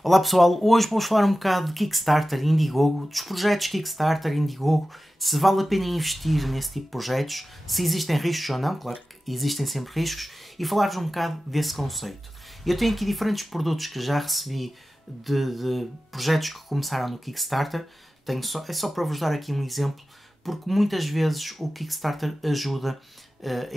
Olá pessoal, hoje vou falar um bocado de Kickstarter e Indiegogo, dos projetos Kickstarter e Indiegogo, se vale a pena investir nesse tipo de projetos, se existem riscos ou não, claro que existem sempre riscos, e falar-vos um bocado desse conceito. Eu tenho aqui diferentes produtos que já recebi de, de projetos que começaram no Kickstarter, tenho só, é só para vos dar aqui um exemplo, porque muitas vezes o Kickstarter ajuda uh, a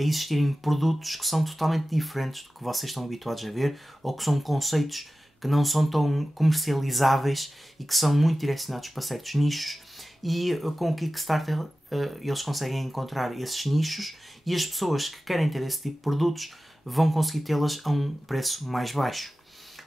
existirem produtos que são totalmente diferentes do que vocês estão habituados a ver, ou que são conceitos que não são tão comercializáveis e que são muito direcionados para certos nichos. E uh, com o Kickstarter uh, eles conseguem encontrar esses nichos e as pessoas que querem ter esse tipo de produtos vão conseguir tê-las a um preço mais baixo.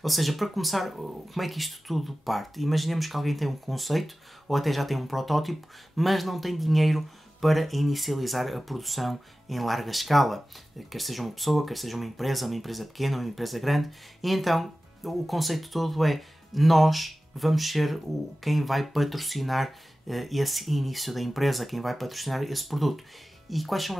Ou seja, para começar, como é que isto tudo parte? Imaginemos que alguém tem um conceito ou até já tem um protótipo, mas não tem dinheiro para inicializar a produção em larga escala, quer seja uma pessoa, quer seja uma empresa, uma empresa pequena, uma empresa grande, e então o conceito todo é nós vamos ser o, quem vai patrocinar uh, esse início da empresa, quem vai patrocinar esse produto. E quais são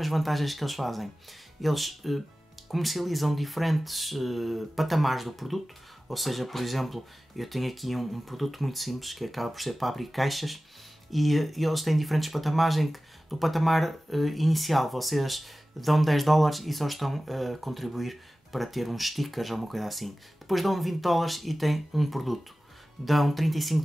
as vantagens que eles fazem? Eles uh, comercializam diferentes uh, patamares do produto, ou seja, por exemplo, eu tenho aqui um, um, produto muito simples que acaba por ser para abrir caixas e, e eles têm diferentes patamares em que no patamar inicial vocês dão 10 dólares e só estão a contribuir para ter uns stickers ou uma coisa assim. Depois dão 20 dólares e têm um produto. Dão 35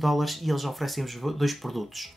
dólares e eles oferecem-vos dois produtos.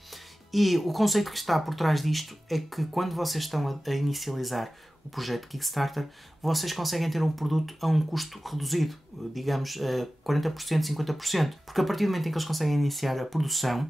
E o conceito que está por trás disto é que quando vocês estão a, inicializar o projeto Kickstarter, vocês conseguem ter um produto a um custo reduzido, digamos 40%, 50%. Porque a partir do momento em que eles conseguem iniciar a produção,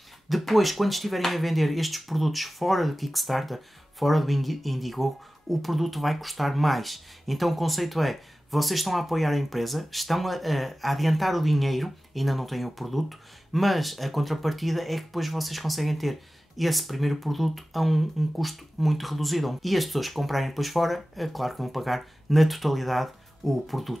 depois, quando estiverem a vender estes produtos fora do Kickstarter, fora do Indiegogo, o produto vai custar mais. Então o conceito é: vocês estão a apoiar a empresa, estão a, a, adiantar o dinheiro, ainda não têm o produto, mas a contrapartida é que depois vocês conseguem ter esse primeiro produto a um, um custo muito reduzido. E as pessoas que comprarem depois fora, é claro que vão pagar na totalidade o produto.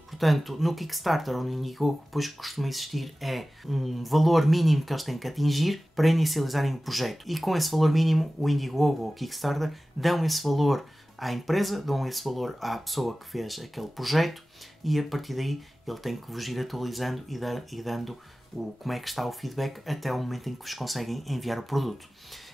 Portanto, no Kickstarter ou no Indiegogo, depois que costuma existir é um valor mínimo que eles têm que atingir para inicializarem o projeto. E com esse valor mínimo, o Indiegogo ou o Kickstarter dão esse valor à empresa, dão esse valor à pessoa que fez aquele projeto e a partir daí ele tem que vos ir atualizando e, dar, e dando o, como é que está o feedback até o momento em que vos conseguem enviar o produto.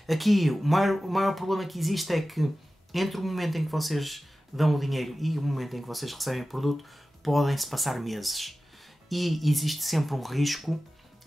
Aqui o maior, o maior problema que existe é que entre o momento em que vocês dão o dinheiro e o momento em que vocês recebem o produto podem-se passar meses. E existe sempre um risco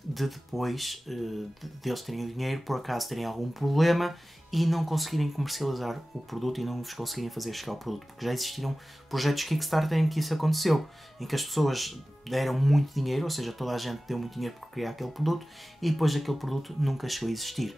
de depois uh, de, terem o dinheiro, por acaso terem algum problema e não conseguirem comercializar o produto e não vos conseguirem fazer chegar o produto, porque já existiram projetos Kickstarter em que isso aconteceu, em que as pessoas deram muito dinheiro, ou seja, toda a gente deu muito dinheiro para criar aquele produto e depois aquele produto nunca chegou a existir.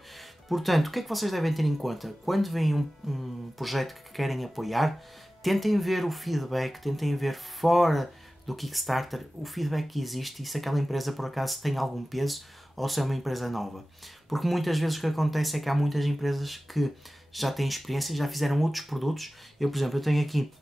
Portanto, o que é que vocês devem ter em conta? Quando vem um, um projeto que querem apoiar, tentem ver o feedback, tentem ver fora do Kickstarter o feedback que existe e se aquela empresa por acaso tem algum peso ou se é uma empresa nova. Porque muitas vezes o que acontece é que há muitas empresas que já têm experiência, já fizeram outros produtos. Eu, por exemplo, eu tenho aqui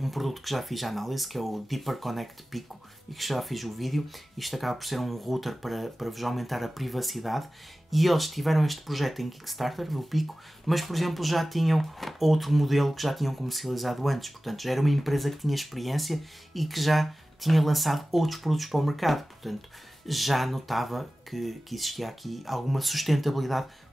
um produto que já fiz a análise, que é o Deeper Connect Pico, e que já fiz o vídeo. Isto acaba por ser um router para, para vos aumentar a privacidade. E eles tiveram este projeto em Kickstarter, do Pico, mas, por exemplo, já tinham outro modelo que já tinham comercializado antes. Portanto, já era uma empresa que tinha experiência e que já tinha lançado outros produtos para o mercado. Portanto, já notava que, que existia aqui alguma sustentabilidade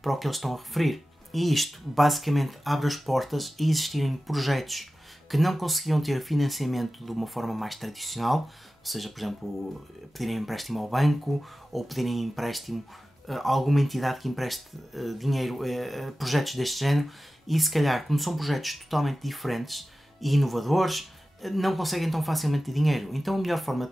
para o que eles estão a referir. E isto basicamente abre as portas a existirem projetos que não conseguiam ter financiamento de uma forma mais tradicional, ou seja, por exemplo, pedirem empréstimo ao banco ou pedirem empréstimo a alguma entidade que empreste uh, dinheiro a projetos deste género e se calhar, como são projetos totalmente diferentes e inovadores, não conseguem tão facilmente dinheiro. Então a melhor forma de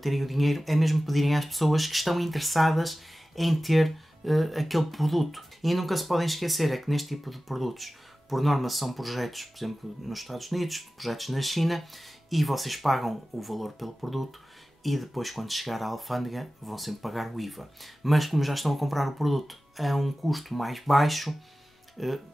terem o dinheiro é mesmo pedirem às pessoas que estão interessadas em ter uh, aquele produto. E nunca se podem esquecer é que neste tipo de produtos, por norma, são projetos, por exemplo, nos Estados Unidos, projetos na China, e vocês pagam o valor pelo produto e depois, quando chegar à alfândega, vão sempre pagar o IVA. Mas como já estão a comprar o produto a um custo mais baixo,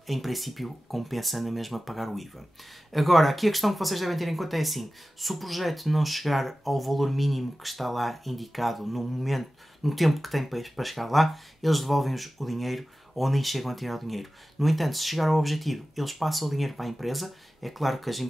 em princípio compensa na mesma pagar o IVA. Agora, aqui a questão que vocês devem ter em conta é assim: se o projeto não chegar ao valor mínimo que está lá indicado no momento, no tempo que tem para chegar lá, eles devolvem-vos o dinheiro ou nem chegam a tirar o dinheiro. No entanto, se chegar ao objetivo, eles passam o dinheiro para a empresa. É claro que, as, uh,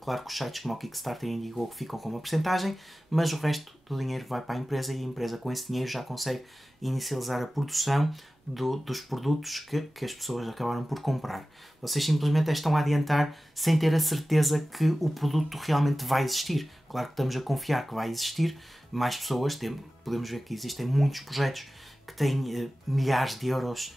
claro que os sites como o Kickstarter e Indiegogo ficam com uma porcentagem, mas o resto do dinheiro vai para a empresa e a empresa com esse dinheiro já consegue inicializar a produção do, dos produtos que, que as pessoas acabaram por comprar. Vocês simplesmente estão a adiantar sem ter a certeza que o produto realmente vai existir. Claro que estamos a confiar que vai existir, mais pessoas, tem, podemos ver que existem muitos projetos que têm eh, milhares de euros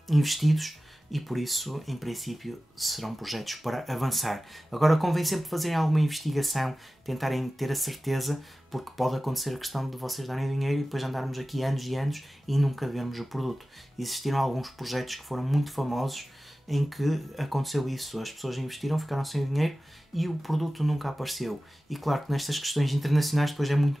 investidos e por isso, em princípio, serão projetos para avançar. Agora convém sempre fazerem alguma investigação, tentarem ter a certeza, porque pode acontecer a questão de vocês darem dinheiro e depois andarmos aqui anos e anos e nunca vermos o produto. Existiram alguns projetos que foram muito famosos em que aconteceu isso. As pessoas investiram, ficaram sem dinheiro e o produto nunca apareceu. E claro que nestas questões internacionais depois é muito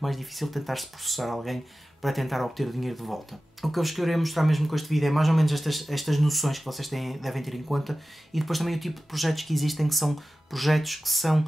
mais difícil tentar-se processar alguém para tentar obter o dinheiro de volta. O que eu vos queria mostrar mesmo com este vídeo é mais ou menos estas, estas noções que vocês têm, devem ter em conta e depois também o tipo de projetos que existem que são projetos que são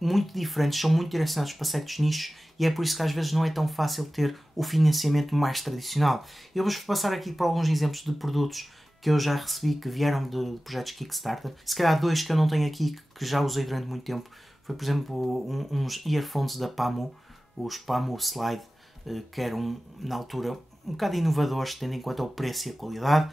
muito diferentes, são muito direcionados para certos nichos e é por isso que às vezes não é tão fácil ter o financiamento mais tradicional. Eu vou-vos passar aqui para alguns exemplos de produtos que eu já recebi que vieram de projetos Kickstarter. Se calhar dois que eu não tenho aqui que já usei durante muito tempo foi, por exemplo, um, uns earphones da Pamo, os Pamo Slide, eh, que eram na altura um bocado inovadores, tendo em conta o preço e a qualidade.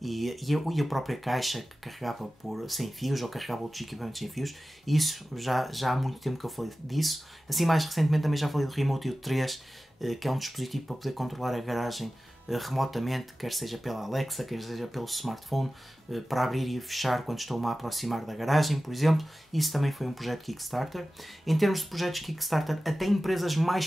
E, e, a, e a própria caixa que carregava por sem fios ou carregava outros equipamentos sem fios, isso já, já há muito tempo que eu falei disso. Assim, mais recentemente também já falei do Remote U3, eh, que é um dispositivo para poder controlar a garagem eh, remotamente, quer seja pela Alexa, quer seja pelo smartphone, eh, para abrir e fechar quando estou-me a aproximar da garagem, por exemplo. Isso também foi um projeto Kickstarter. Em termos de projetos Kickstarter, até empresas mais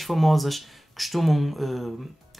famosas costumam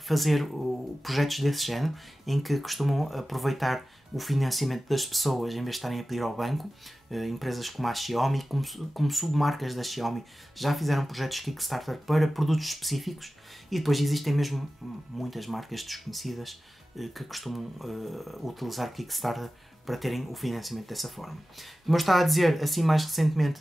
fazer uh, projetos desse género, em que costumam aproveitar o financiamento das pessoas em vez de estarem a pedir ao banco. Uh, empresas como a Xiaomi, como, como submarcas da Xiaomi, já fizeram projetos Kickstarter para produtos específicos e depois existem mesmo muitas marcas desconhecidas uh, que costumam uh, utilizar Kickstarter para terem o financiamento dessa forma. Como eu estava a dizer, assim mais recentemente,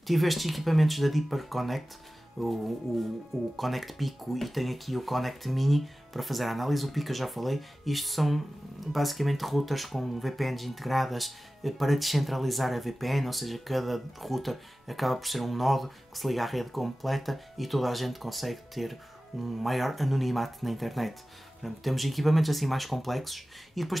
tive estes equipamentos da Deeper Connect, o, o, o Connect Pico e tenho aqui o Connect Mini para fazer a análise. O Pico eu já falei. Isto são basicamente routers com VPNs integradas eh, para descentralizar a VPN, ou seja, cada router acaba por ser um nodo que se liga à rede completa e toda a gente consegue ter um maior anonimato na internet. Portanto, temos equipamentos assim mais complexos e depois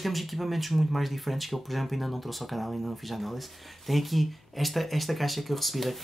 temos equipamentos muito mais diferentes que eu, por exemplo, ainda não trouxe ao canal, ainda não fiz análise. Tem aqui esta, esta caixa que eu recebi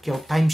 que é o Time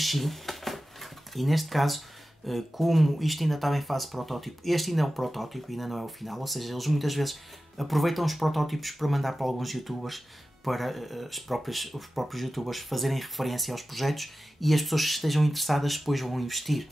e neste caso, eh, como isto ainda estava em fase protótipo, este ainda é o protótipo, ainda não é o final, ou seja, eles muitas vezes aproveitam os protótipos para mandar para alguns youtubers para eh, as próprias, os próprios youtubers fazerem referência aos projetos e as pessoas que estejam interessadas depois vão investir.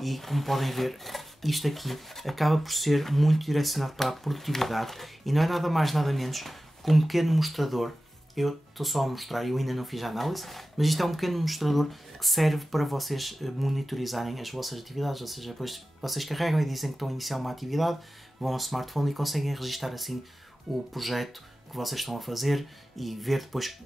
E como podem ver, isto aqui acaba por ser muito direcionado para a produtividade e não é nada mais nada menos que um pequeno mostrador eu estou só a mostrar, eu ainda não fiz a análise, mas isto é um pequeno mostrador que serve para vocês eh, monitorizarem as vossas atividades, ou seja, depois vocês carregam e dizem que estão a iniciar uma atividade, vão ao smartphone e conseguem registrar assim o projeto que vocês estão a fazer e ver depois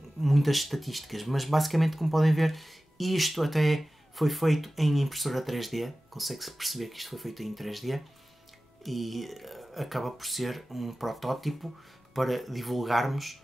muitas estatísticas. Mas basicamente, como podem ver, isto até foi feito em impressora 3D, consegue-se perceber que isto foi feito em 3D e eh, acaba por ser um protótipo para divulgarmos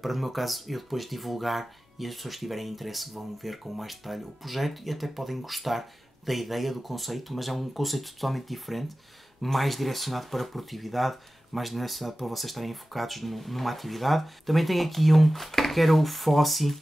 para no meu caso eu depois divulgar e as pessoas que tiverem interesse vão ver com mais detalhe o projeto e até podem gostar da ideia, do conceito, mas é um conceito totalmente diferente, mais direcionado para a produtividade, mais direcionado para vocês estarem focados numa atividade. Também tem aqui um que era o Fossi,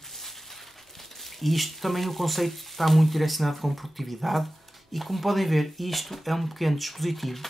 e isto também o conceito está muito direcionado com produtividade. E como podem ver, isto é um pequeno dispositivo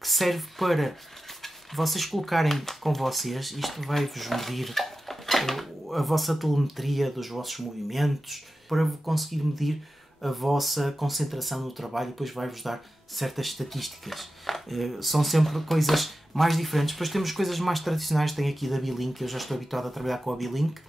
que serve para vocês colocarem com vocês, isto vai-vos medir a vossa telemetria dos vossos movimentos, para conseguir medir a vossa concentração no trabalho e depois vai-vos dar certas estatísticas. Eh, são sempre coisas mais diferentes. Depois temos coisas mais tradicionais, tem aqui da B-Link, eu já estou habituado a trabalhar com a B-Link,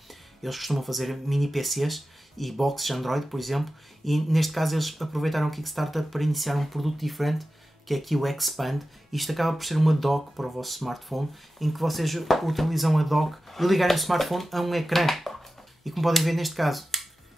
eles costumam fazer mini PCs e boxes Android, por exemplo, e neste caso eles aproveitaram o Kickstarter para iniciar um produto diferente que é aqui o Expand. Isto acaba por ser uma dock para o vosso smartphone, em que vocês utilizam a dock e ligarem o smartphone a um ecrã. E como podem ver neste caso,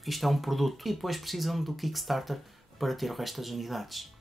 isto é um produto. E depois precisam do Kickstarter para ter o resto das unidades.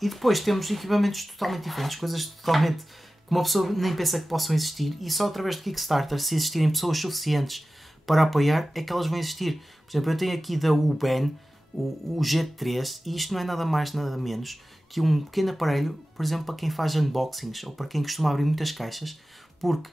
E depois temos equipamentos totalmente diferentes, coisas totalmente que uma pessoa nem pensa que possam existir e só através do Kickstarter, se existirem pessoas suficientes para apoiar, é que elas vão existir. Por exemplo, eu tenho aqui da UBEN o, o G3 e isto não é nada mais, nada menos que um pequeno aparelho, por exemplo, para quem faz unboxings ou para quem costuma abrir muitas caixas, porque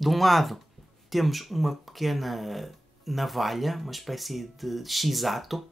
de um lado temos uma pequena navalha, uma espécie de x-ato,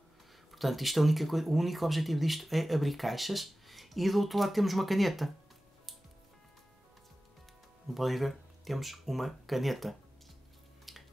portanto, isto é única o único objetivo disto é abrir caixas, e do outro lado temos uma caneta. Como podem ver, temos uma caneta.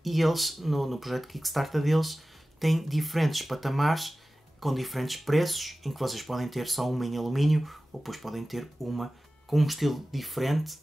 E eles, no, no projeto Kickstarter deles, têm diferentes patamares com diferentes preços, em que vocês podem ter só uma em alumínio ou depois podem ter uma com um estilo diferente.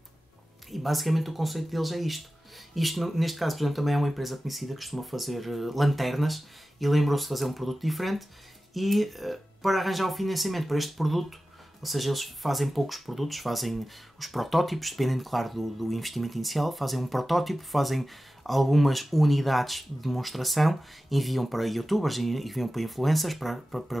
E basicamente o conceito deles é isto. Isto, neste caso, por exemplo, também é uma empresa conhecida que costuma fazer uh, lanternas e lembrou-se de fazer um produto diferente e uh, para arranjar o financiamento para este produto, ou seja, eles fazem poucos produtos, fazem os protótipos, dependendo, claro, do, do investimento inicial, fazem um protótipo, fazem algumas unidades de demonstração, enviam para youtubers, enviam para influencers para, para, para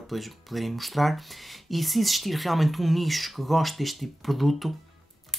poderem mostrar. E se existir realmente um nicho que goste deste tipo de produto,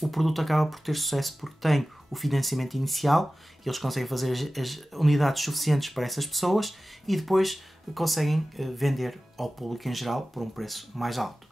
o produto acaba por ter sucesso porque tem o financiamento inicial, eles conseguem fazer as, as unidades suficientes para essas pessoas e depois conseguem uh, vender ao público em geral por um preço mais alto.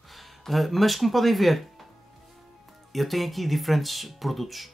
Uh, mas como podem ver, eu tenho aqui diferentes produtos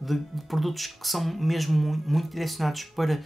de, de produtos que são mesmo muito, muito direcionados para,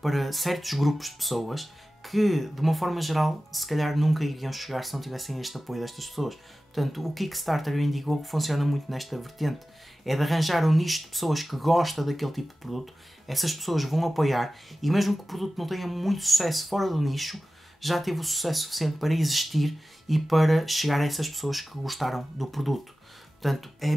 para certos grupos de pessoas que, de uma forma geral, se calhar nunca iriam chegar se não tivessem este apoio destas pessoas. Portanto, o Kickstarter e o Indiegogo funciona muito nesta vertente. É de arranjar um nicho de pessoas que gosta daquele tipo de produto, essas pessoas vão apoiar e mesmo que o produto não tenha muito sucesso fora do nicho, já teve o sucesso suficiente para existir e para chegar a essas pessoas que gostaram do produto. Portanto, é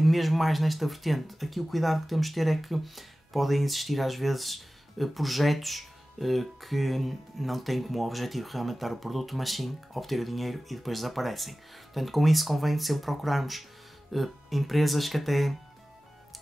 mesmo mais nesta vertente. Aqui o cuidado que temos de ter é que podem existir às vezes eh, projetos eh, que não têm como objetivo realmente dar o produto, mas sim obter o dinheiro e depois desaparecem. Portanto, com isso convém sempre procurarmos eh, empresas que até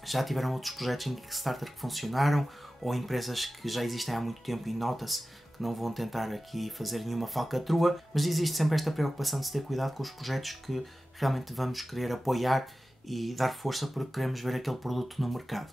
já tiveram outros projetos em Kickstarter que funcionaram ou empresas que já existem há muito tempo e nota-se que não vão tentar aqui fazer nenhuma falcatrua, mas existe sempre esta preocupação de se ter cuidado com os projetos que realmente vamos querer apoiar e dar força porque queremos ver aquele produto no mercado.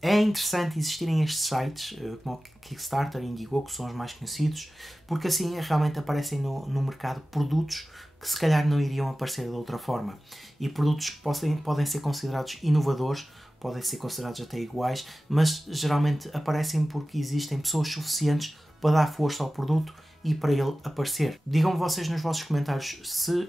É interessante existirem estes sites, eh, como o Kickstarter e Indiegogo, que são os mais conhecidos, porque assim realmente aparecem no, no mercado produtos que se calhar não iriam aparecer de outra forma. E produtos que podem, podem ser considerados inovadores, podem ser considerados até iguais, mas geralmente aparecem porque existem pessoas suficientes para dar força ao produto e para ele aparecer. Digam vocês nos vossos comentários se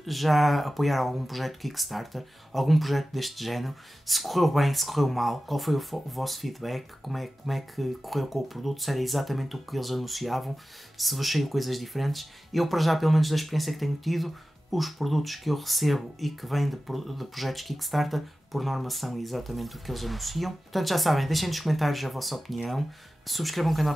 já apoiaram algum projeto Kickstarter, algum projeto deste género, se correu bem, se correu mal, qual foi o, o vosso feedback, como é, como é que correu com o produto, se era exatamente o que eles anunciavam, se vos saiu coisas diferentes. Eu, para já, pelo menos da experiência que tenho tido, os produtos que eu recebo e que vêm de, de projetos Kickstarter, por norma, são exatamente o que eles anunciam. Portanto, já sabem, deixem nos comentários a vossa opinião, subscrevam o canal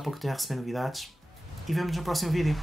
para que tenham a receber novidades e vemos no próximo vídeo.